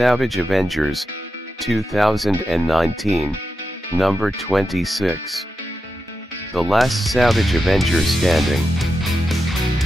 Savage Avengers, 2019, number 26. The last Savage Avenger standing.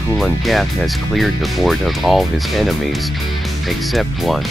Kulan Gath has cleared the board of all his enemies, except one.